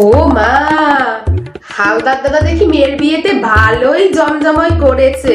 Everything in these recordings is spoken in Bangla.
ও মা হাওদার দাদা দেখি মেয়ের বিয়েতে ভালোই জমজময় করেছে।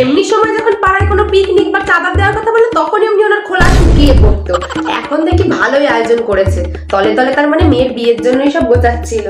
এমনি সময় যখন পাড়ায় কোনো পিকনিক বা চাঁদা দেওয়ার কথা বলে তখনই এমনি ওনার খোলা শুকিয়ে পড়তো। এখন দেখি ভালোই আয়োজন করেছে। তলে তলে তার মানে মেয়ের বিয়ের জন্যই সব গোছাচ্ছিল।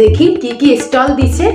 দেখি কি কি স্টল দিছে।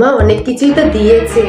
মা, অনেক কিছুই তো দিয়েছে।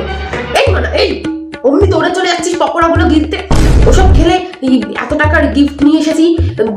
এই মানে এই, অমনি তোরা চলে যাচ্ছিস, পকোড়াগুলো গিলতে। ওসব খেলে এত টাকার গিফট নিয়ে এসেছি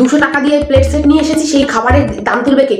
দুশো টাকা দিয়ে প্লেট সেট নিয়ে এসেছি, সেই খাবারের দাম তুলবে কে?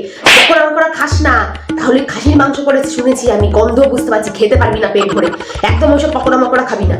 পকোড়া খাস না। তাহলে খাসির মাংস করেছে, শুনেছি আমি গন্ধ বুঝতে পারছি, খেতে পারবি না পেট ভরে। একদম ওইসব পকোড়া মকোড়া খাবি না।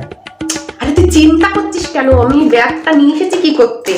আরে তুই চিন্তা করছিস কেন? আমি ব্যাগটা নিয়ে এসেছি কি করতে?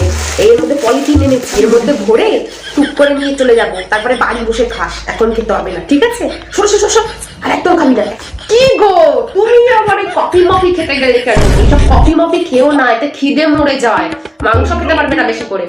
এর মধ্যে পলিথিন এনেছি, এর মধ্যে ভরে টুক করে নিয়ে চলে যাব। তারপরে বাড়ি বসে খাস, এখন খেতে হবে না, ঠিক আছে? সরো সরো সরো আর একদম খাবি না। কি গো? তুমি এই কফি মফি খেতে গেলে কেন? এইসব কফি মফি খেও না এতে খিদে মরে যায়। মাংস খেতে পারবে না বেশি করে।